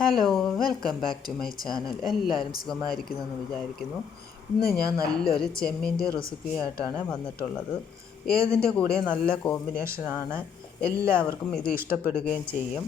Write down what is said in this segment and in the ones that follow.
Hello welcome back to my channel എല്ലാവരും സുഖമായിരിക്കുന്നു എന്ന് വിചാരിക്കുന്നു. ഇന്ന് ഞാൻ നല്ലൊരു ചെമ്മീന്റെ റെസിപ്പിയായിട്ടാണ് വന്നിട്ടുള്ളത്. ഏതിന്റെ കൂടെ നല്ല കോമ്പിനേഷനാണ് എല്ലാവർക്കും ഇത് ഇഷ്ടപ്പെടുകയും ചെയ്യും.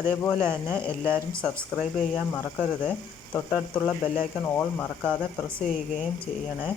അതേപോലെ തന്നെ എല്ലാവരും സബ്സ്ക്രൈബ് ചെയ്യാൻ മറക്കരുത്. തൊട്ടടുത്തുള്ള ബെല്ലൈക്കൺ ഓൾ മറക്കാതെ പ്രസ് ചെയ്യുകയും ചെയ്യണേ.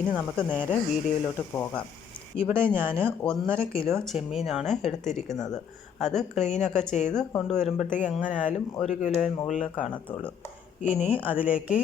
ഇനി നമുക്ക് നേരെ വീഡിയോയിലോട്ട് പോകാം. ഇവിടെ ഞാൻ ഒന്നര കിലോ ചെമ്മീനാണ് എടുത്തിരിക്കുന്നത്. അത് ക്ലീനൊക്കെ ചെയ്ത് കൊണ്ടുവരുമ്പോഴത്തേക്ക് എങ്ങനെയായാലും ഒരു കിലോയിൽ മുകളിൽ കാണത്തുള്ളൂ. ഇനി അതിലേക്ക്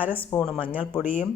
അര സ്പൂൺ മഞ്ഞൾപ്പൊടിയും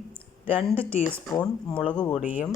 രണ്ട് ടീസ്പൂൺ മുളക് പൊടിയും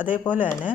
അതേപോലെ തന്നെ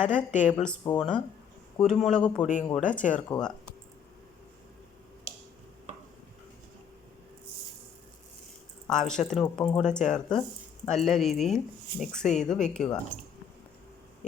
അര ടേബിൾ സ്പൂണ് കുരുമുളക് പൊടിയും കൂടെ ചേർക്കുക. ആവശ്യത്തിന് ഉപ്പും കൂടെ ചേർത്ത് നല്ല രീതിയിൽ മിക്സ് ചെയ്ത് വെക്കുക.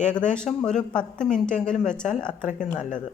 ഏകദേശം ഒരു പത്ത് മിനിറ്റെങ്കിലും വെച്ചാൽ അത്രയ്ക്കും നല്ലത്.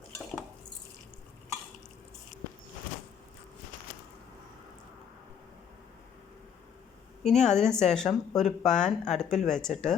ഇനി അതിന് ശേഷം ഒരു പാൻ അടുപ്പിൽ വെച്ചിട്ട്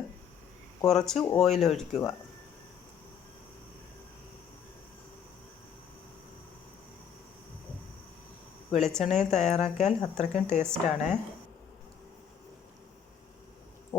കുറച്ച് ഓയിൽ ഒഴിക്കുക. വെളിച്ചെണ്ണയിൽ തയ്യാറാക്കിയാൽ അത്രയ്ക്കും ടേസ്റ്റാണ്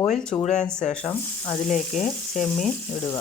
ഓയിൽ ചൂടായതിന് ശേഷം അതിലേക്ക് ചെമ്മീൻ ഇടുക.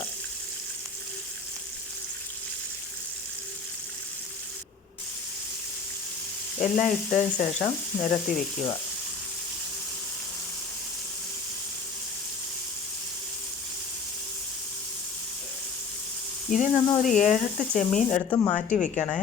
എല്ലാം ഇട്ടതിന് ശേഷം നിരത്തി വയ്ക്കുക ഇതിൽ നിന്ന് ഒരു ഏഴെട്ട് ചെമ്മീൻ എടുത്ത് മാറ്റി വെക്കണേ.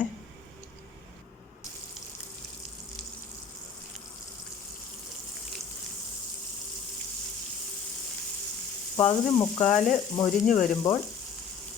പകുതി മുക്കാൽ മൊരിഞ്ഞു വരുമ്പോൾ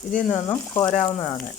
ഇതിൽ നിന്നും കോരാവുന്നതാണ്.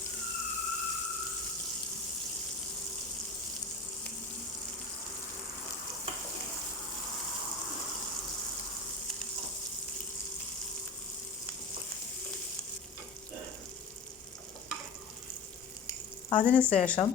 അതിനുശേഷം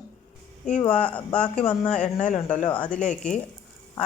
ഈ ബാക്കി വന്ന എണ്ണയിലുണ്ടല്ലോ അതിലേക്ക്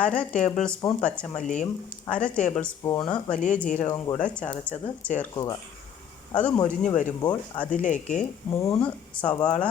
അര ടേബിൾ സ്പൂൺ പച്ചമല്ലിയും അര ടേബിൾ സ്പൂണ് വലിയ ജീരകവും കൂടെ ചതച്ചത് ചേർക്കുക. അത് മൊരിഞ്ഞു വരുമ്പോൾ അതിലേക്ക് മൂന്ന് സവാള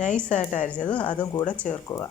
നൈസായിട്ട് അരിഞ്ഞത് അതും കൂടെ ചേർക്കുക.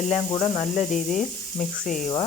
എല്ലാം കൂടെ നല്ല രീതിയിൽ മിക്സ് ചെയ്യുക.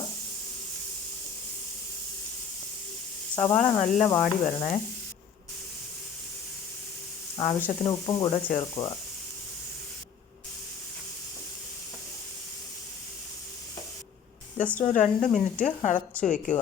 സവാള നല്ല വാടി വരണേ. ആവശ്യത്തിന് ഉപ്പും കൂടെ ചേർക്കുക. ജസ്റ്റ് ഒരു രണ്ട് മിനിറ്റ് അടച്ചു വയ്ക്കുക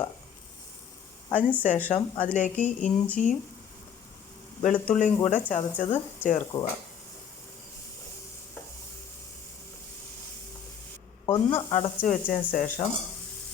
അതിനുശേഷം അതിലേക്ക് ഇഞ്ചിയും വെളുത്തുള്ളിയും കൂടെ ചതച്ചത് ചേർക്കുക. ഒന്ന് അടച്ചു വെച്ചതിന് ശേഷം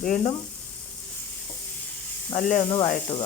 വീണ്ടും നല്ല ഒന്ന് വഴറ്റുക.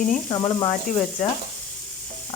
ഇനി നമ്മൾ മാറ്റി വെച്ച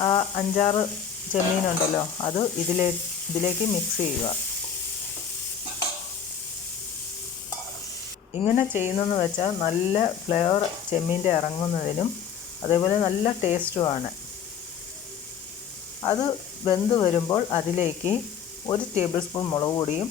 ആ അഞ്ചാറ് ചെമ്മീനുണ്ടല്ലോ അത് ഇതിലേ ഇതിലേക്ക് മിക്സ് ചെയ്യുക. ഇങ്ങനെ ചെയ്യുന്നതെന്ന് വെച്ചാൽ നല്ല ഫ്ലേവർ ചെമ്മീന്റെ ഇറങ്ങുന്നതിനും അതേപോലെ നല്ല ടേസ്റ്റുമാണ് അത് വെന്ത് വരുമ്പോൾ അതിലേക്ക് ഒരു ടേബിൾ സ്പൂൺ മുളക് പൊടിയും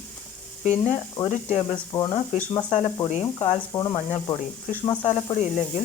പിന്നെ ഒരു ടേബിൾ സ്പൂണ് ഫിഷ് മസാലപ്പൊടിയും കാൽ സ്പൂൺ മഞ്ഞൾപ്പൊടിയും. ഫിഷ് മസാലപ്പൊടി ഇല്ലെങ്കിൽ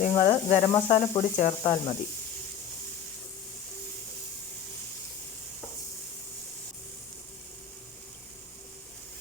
നിങ്ങൾ ഗരം പൊടി ചേർത്താൽ മതി.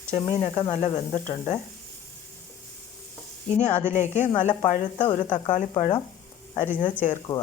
ചെമ്മീനൊക്കെ നല്ല വെന്തിട്ടുണ്ട്. ഇനി അതിലേക്ക് നല്ല പഴുത്ത ഒരു തക്കാളിപ്പഴം അരിഞ്ഞത് ചേർക്കുക.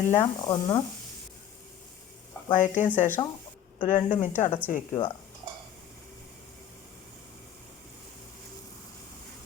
എല്ലാം ഒന്ന് വഴറ്റിയതിന് ശേഷം ഒരു രണ്ട് മിനിറ്റ് അടച്ചു വയ്ക്കുക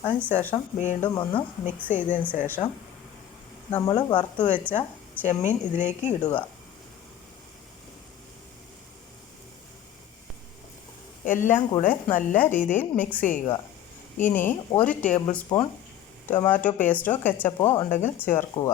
അതിനുശേഷം വീണ്ടും ഒന്ന് മിക്സ് ചെയ്തതിന് ശേഷം നമ്മൾ വറുത്ത് വെച്ച ചെമ്മീൻ ഇതിലേക്ക് ഇടുക. എല്ലാം കൂടെ നല്ല രീതിയിൽ മിക്സ് ചെയ്യുക. ഇനി ഒരു ടേബിൾ സ്പൂൺ ടൊമാറ്റോ പേസ്റ്റോ കെച്ചപ്പോ ഉണ്ടെങ്കിൽ ചേർക്കുക.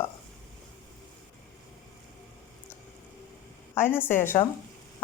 അതിനുശേഷം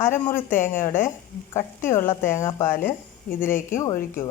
അരമുറി തേങ്ങയുടെ കട്ടിയുള്ള തേങ്ങാപ്പാൽ ഇതിലേക്ക് ഒഴിക്കുക.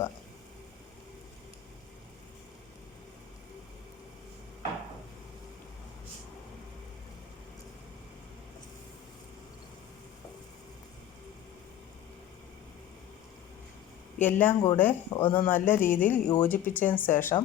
എല്ലാം കൂടെ ഒന്ന് നല്ല രീതിയിൽ യോജിപ്പിച്ചതിന് ശേഷം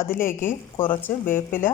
അതിലേക്ക് കുറച്ച് വേപ്പില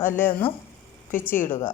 നല്ല ഒന്ന് പിച്ചിയിടുക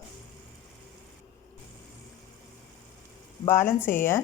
ബാലൻസ് ചെയ്യാൻ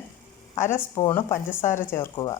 അര സ്പൂണ് പഞ്ചസാര ചേർക്കുക.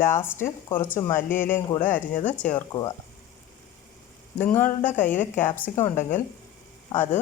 ലാസ്റ്റ് കുറച്ച് മല്ലിയിലയും കൂടെ അരിഞ്ഞത് ചേർക്കുക. നിങ്ങളുടെ കയ്യിൽ ക്യാപ്സിക്കം ഉണ്ടെങ്കിൽ അത്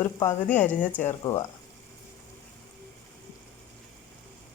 ഒരു പകുതി അരിഞ്ഞ് ചേർക്കുക.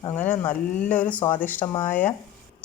അങ്ങനെ നല്ലൊരു സ്വാദിഷ്ടമായ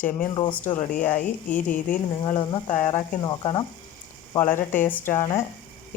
ചെമ്മീൻ റോസ്റ്റ് റെഡിയായി ഈ രീതിയിൽ നിങ്ങളൊന്ന് തയ്യാറാക്കി നോക്കണം. വളരെ ടേസ്റ്റാണ്.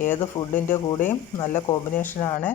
ഏത് ഫുഡിന്റെ കൂടെയും നല്ല കോമ്പിനേഷനാണ്.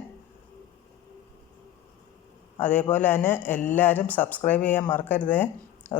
അതേപോലെ തന്നെ എല്ലാവരും സബ്സ്ക്രൈബ് ചെയ്യാൻ മറക്കരുത്.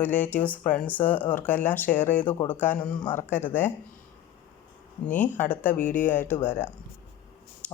റിലേറ്റീവ്സ് ഫ്രണ്ട്സ് ഇവർക്കെല്ലാം ഷെയർ ചെയ്ത് കൊടുക്കാനൊന്നും മറക്കരുത്. ഇനി അടുത്ത വീഡിയോ ആയിട്ട് വരാം.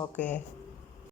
ഓക്കേ.